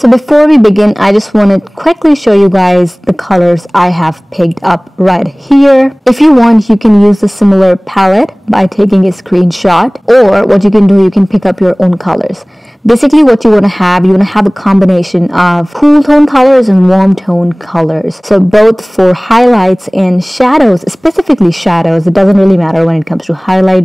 So before we begin, I just want to quickly show you guys the colors I have picked up right here. If you want, you can use a similar palette by taking a screenshot or what you can do, you can pick up your own colors. Basically what you want to have, you want to have a combination of cool tone colors and warm tone colors. So both for highlights and shadows, specifically shadows, it doesn't really matter when it comes to highlight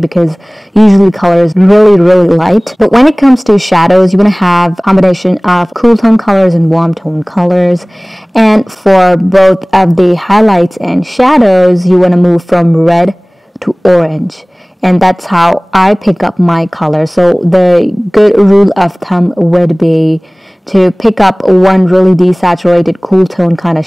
because usually colors really, really light. But when it comes to shadows, you want to have a combination of cool tone colors and warm tone colors. And for both of the highlights and shadows, you want to move from red to orange and that's how I pick up my color. So the good rule of thumb would be to pick up one really desaturated cool tone kind of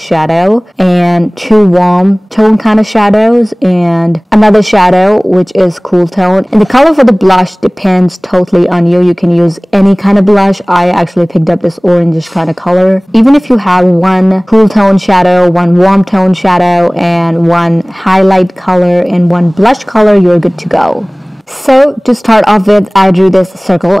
shadow and two warm tone kind of shadows and another shadow which is cool tone. And the color for the blush depends totally on you. You can use any kind of blush. I actually picked up this orangish kind of color. Even if you have one cool tone shadow one warm tone shadow and one highlight color and one blush color you're good to go so to start off with, I drew this circle.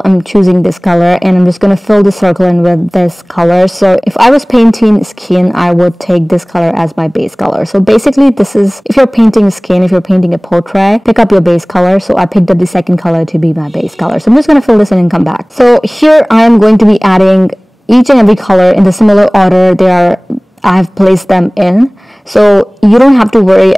I'm choosing this color and I'm just going to fill the circle in with this color. So if I was painting skin, I would take this color as my base color. So basically this is, if you're painting skin, if you're painting a portrait, pick up your base color. So I picked up the second color to be my base color. So I'm just going to fill this in and come back. So here I am going to be adding each and every color in the similar order they are I have placed them in. So you don't have to worry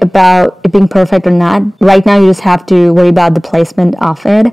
about it being perfect or not. Right now you just have to worry about the placement of it.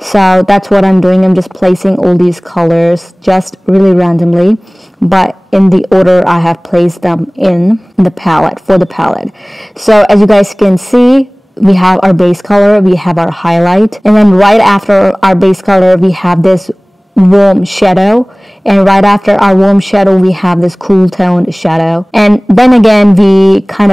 So that's what I'm doing. I'm just placing all these colors just really randomly, but in the order I have placed them in, the palette, for the palette. So as you guys can see, we have our base color, we have our highlight, and then right after our base color, we have this warm shadow and right after our warm shadow we have this cool toned shadow. And then again we kind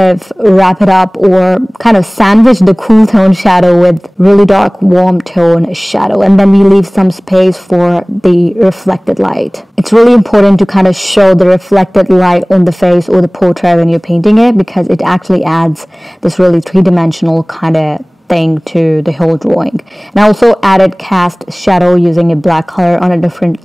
of wrap it up or kind of sandwich the cool tone shadow with really dark warm tone shadow. And then we leave some space for the reflected light. It's really important to kind of show the reflected light on the face or the portrait when you're painting it because it actually adds this really three-dimensional kind of thing to the whole drawing. And I also added cast shadow using a black color on a different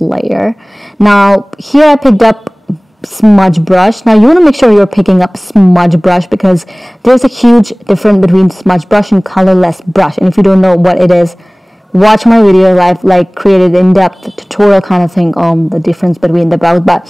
layer. Now here I picked up smudge brush. Now you want to make sure you're picking up smudge brush because there's a huge difference between smudge brush and colorless brush. And if you don't know what it is, watch my video I've like created in-depth tutorial kind of thing on the difference between the both But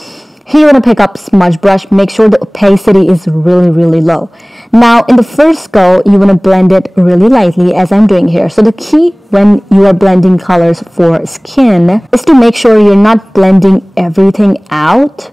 here you want to pick up smudge brush. Make sure the opacity is really, really low. Now, in the first go, you want to blend it really lightly as I'm doing here. So the key when you are blending colors for skin is to make sure you're not blending everything out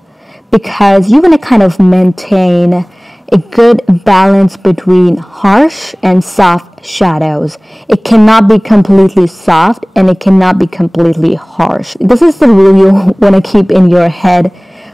because you want to kind of maintain a good balance between harsh and soft shadows. It cannot be completely soft and it cannot be completely harsh. This is the rule you want to keep in your head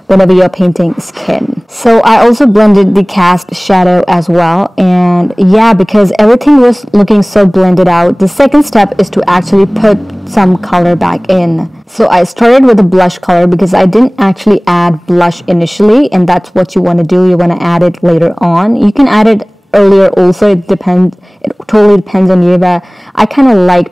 whenever you're painting skin. So I also blended the cast shadow as well and yeah because everything was looking so blended out the second step is to actually put some color back in. So I started with a blush color because I didn't actually add blush initially and that's what you want to do. You want to add it later on. You can add it earlier also it depends it totally depends on you but I kind of like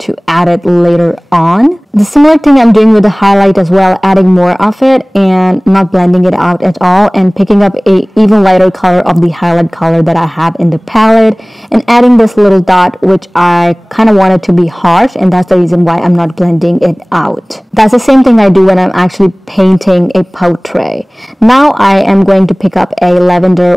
to add it later on the similar thing I'm doing with the highlight as well, adding more of it and not blending it out at all and picking up a even lighter color of the highlight color that I have in the palette and adding this little dot which I kind of wanted to be harsh and that's the reason why I'm not blending it out. That's the same thing I do when I'm actually painting a portrait. Now I am going to pick up a lavender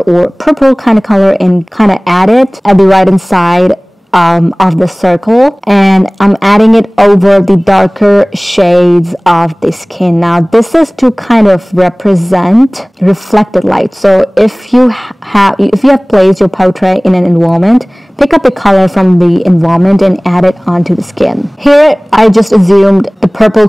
or purple kind of color and kind of add it at the right hand side um, of the circle and I'm adding it over the darker shades of the skin. Now this is to kind of represent reflected light. So if you have if you have placed your portrait in an environment, pick up a color from the environment and add it onto the skin. Here I just assumed the purple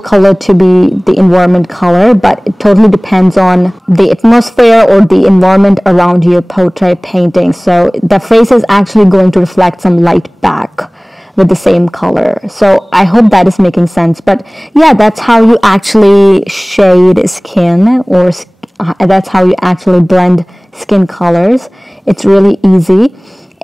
color to be the environment color, but it totally depends on the atmosphere or the environment around your portrait painting. So the face is actually going to reflect some light back with the same color. So I hope that is making sense. But yeah, that's how you actually shade skin or uh, that's how you actually blend skin colors. It's really easy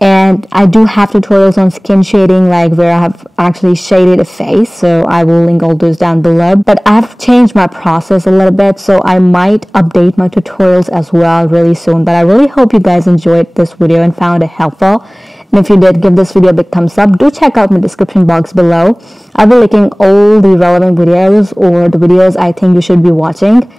and I do have tutorials on skin shading like where I have actually shaded a face so I will link all those down below. But I have changed my process a little bit so I might update my tutorials as well really soon. But I really hope you guys enjoyed this video and found it helpful. And if you did give this video a big thumbs up. Do check out my description box below. I'll be linking all the relevant videos or the videos I think you should be watching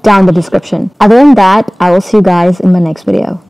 down the description. Other than that I will see you guys in my next video